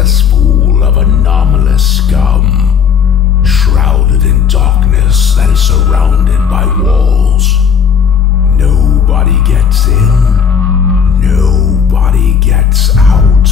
cesspool of anomalous scum, shrouded in darkness and surrounded by walls. Nobody gets in, nobody gets out,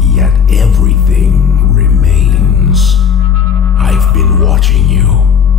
yet everything remains. I've been watching you,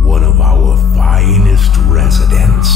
one of our finest residents.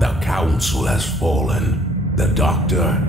The council has fallen. The doctor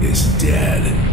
is dead.